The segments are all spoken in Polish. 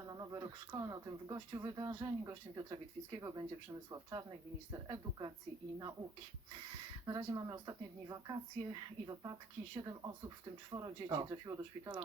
gotowe na nowy rok szkolny. O tym w gościu wydarzeń. Gościem Piotra Witwickiego będzie Przemysław Czarnek, minister edukacji i nauki. Na razie mamy ostatnie dni wakacje i wypadki. Siedem osób, w tym czworo dzieci, O. trafiło do szpitala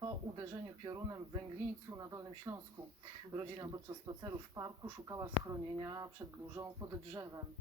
po uderzeniu piorunem w Węglińcu na Dolnym Śląsku. Rodzina podczas spaceru w parku szukała schronienia przed burzą pod drzewem.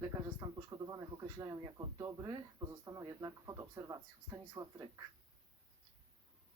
Lekarze stan poszkodowanych określają jako dobry, pozostaną jednak pod obserwacją. Stanisław Ryk.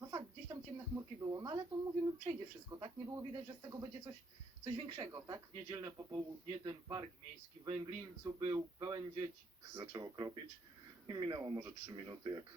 No fakt, gdzieś tam ciemne chmurki było, no ale to mówimy, przejdzie wszystko, tak? Nie było widać, że z tego będzie coś, coś większego, tak? W niedzielne popołudnie ten park miejski w Węglińcu był pełen dzieci. zaczęło kropić i minęło może 3 minuty, jak,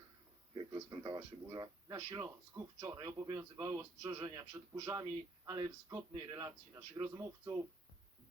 jak rozpętała się burza. Na Śląsku wczoraj obowiązywały ostrzeżenia przed burzami, ale w zgodnej relacji naszych rozmówców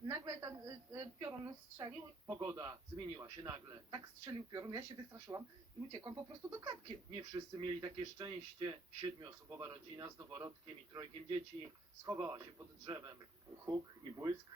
nagle ten y, y, piorun strzelił pogoda zmieniła się nagle. Tak strzelił piorun, ja się wystraszyłam i uciekłam po prostu do klatki. Nie wszyscy mieli takie szczęście. Siedmioosobowa rodzina z noworodkiem i trojgiem dzieci schowała się pod drzewem. Huk i błysk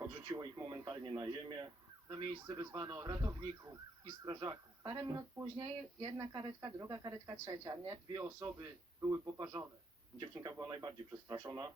odrzuciło ich momentalnie na ziemię. Na miejsce wezwano ratowników i strażaków. Parę minut później jedna karetka, druga karetka, trzecia, nie? Dwie osoby były poparzone. Dziewczynka była najbardziej przestraszona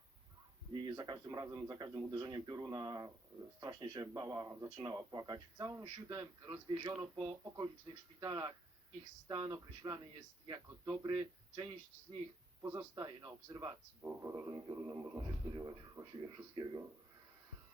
i za każdym razem, za każdym uderzeniem pioruna e, strasznie się bała, zaczynała płakać. Całą siódemkę rozwieziono po okolicznych szpitalach. Ich stan określany jest jako dobry. Część z nich pozostaje na obserwacji. Po porażeniu piorunem można się spodziewać właściwie wszystkiego,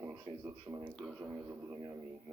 łącznie z zatrzymaniem krążenia, zaburzeniami czy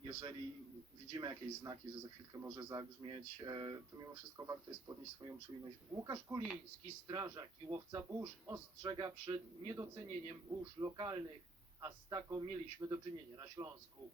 jeżeli widzimy jakieś znaki, że za chwilkę może zagrzmieć, e, to mimo wszystko warto jest podnieść swoją czujność. Łukasz Kuliński, strażak i łowca burz, ostrzega przed niedocenieniem burz lokalnych, a z taką mieliśmy do czynienia na Śląsku.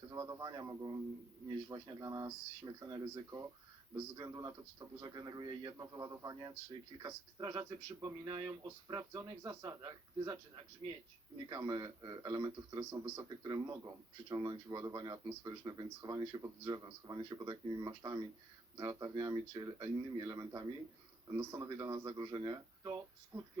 Te wyładowania mogą nieść właśnie dla nas śmiertelne ryzyko, bez względu na to, czy ta burza generuje jedno wyładowanie, czy kilkaset. Strażacy przypominają o sprawdzonych zasadach, gdy zaczyna grzmieć. unikamy e, elementów, które są wysokie, które mogą przyciągnąć wyładowania atmosferyczne, więc schowanie się pod drzewem, schowanie się pod jakimiś masztami, latarniami czy innymi elementami no, stanowi dla nas zagrożenie. To skutki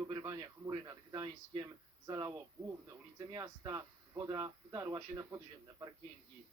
oberwania chmury nad Gdańskiem zalało główne ulice miasta, woda wdarła się na podziemne parkingi.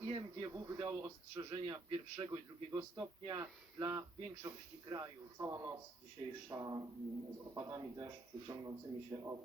IMGW wydało ostrzeżenia pierwszego i drugiego stopnia dla większości kraju. Cała noc dzisiejsza mm, z opadami deszczu ciągnącymi się od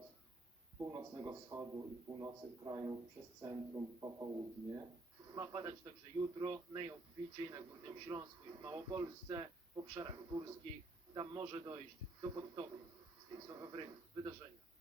północnego wschodu i północy kraju przez centrum po południe. Ma padać także jutro, najobficiej na Górnym Śląsku i w Małopolsce, w obszarach górskich. Tam może dojść do podtopień. Stanisław Wryk, wydarzenia.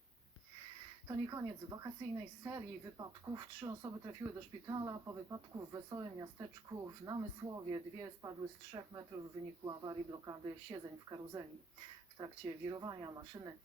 To nie koniec wakacyjnej serii wypadków. Trzy osoby trafiły do szpitala po wypadku w wesołym miasteczku w Namysłowie. Dwie spadły z trzech metrów w wyniku awarii blokady siedzeń w karuzeli. W trakcie wirowania maszyny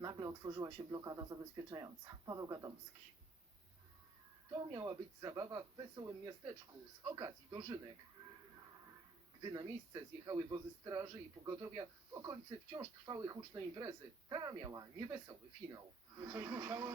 nagle otworzyła się blokada zabezpieczająca. Paweł Gadomski. To miała być zabawa w wesołym miasteczku z okazji dożynek. Gdy na miejsce zjechały wozy straży i pogotowia, w okolicy wciąż trwały huczne imprezy. Ta miała niewesoły finał. Coś musiało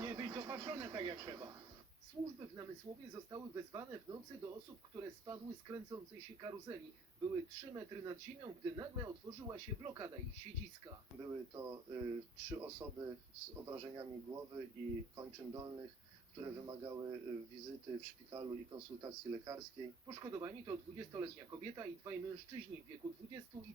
nie być dopatrzone tak jak trzeba. Służby w Namysłowie zostały wezwane w nocy do osób, które spadły z kręcącej się karuzeli. Były 3 metry nad ziemią, gdy nagle otworzyła się blokada ich siedziska. Były to y, trzy osoby z obrażeniami głowy i kończyn dolnych, które wymagały y, wizyty w szpitalu i konsultacji lekarskiej. Poszkodowani to 20-letnia kobieta i dwaj mężczyźni w wieku 20 i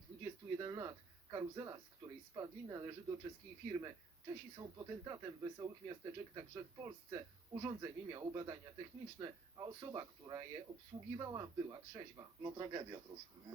21 lat. Karuzela, z której spadli, należy do czeskiej firmy. Czesi są potentatem wesołych miasteczek także w Polsce. Urządzenie miało badania techniczne, a osoba, która je obsługiwała, była trzeźwa. No tragedia troszkę, nie?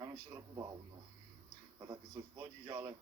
Ja bym się trochę bał, no. Na takie coś wchodzić, ale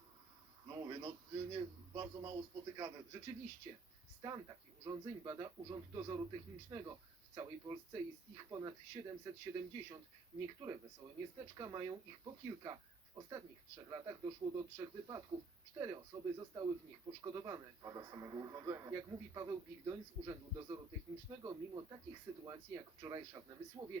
no mówię, no nie, bardzo mało spotykane. Rzeczywiście, stan takich urządzeń bada Urząd Dozoru Technicznego. W całej Polsce jest ich ponad 770. Niektóre wesołe miasteczka mają ich po kilka. W ostatnich trzech latach doszło do trzech wypadków. Cztery osoby zostały w nich poszkodowane. Pada samego urządzenia. Jak mówi Paweł Bigdoń z Urzędu Dozoru Technicznego, mimo takich sytuacji jak wczorajsza w Namysłowie,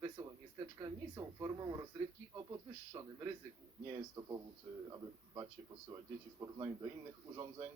wesołe miasteczka nie są formą rozrywki o podwyższonym ryzyku. Nie jest to powód, y, aby bać się podsyłać dzieci w porównaniu do innych urządzeń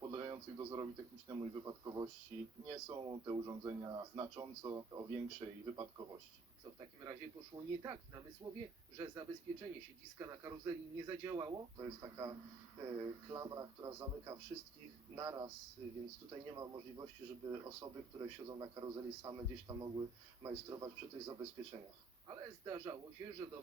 podlegających dozorowi technicznemu i wypadkowości. Nie są te urządzenia znacząco o większej wypadkowości. Co w takim razie poszło nie tak w Namysłowie, że zabezpieczenie siedziska na karuzeli nie zadziałało? To jest taka y, klamra, która zamyka wszystkich naraz, więc tutaj nie ma możliwości, żeby osoby, które siedzą na karuzeli same gdzieś tam mogły majstrować przy tych zabezpieczeniach. Ale zdarzało się, że do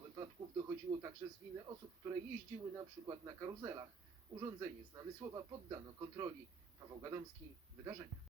wypadków dochodziło także z winy osób, które jeździły na przykład na karuzelach. Urządzenie z namysłowa poddano kontroli. Paweł Gadomski, wydarzenia.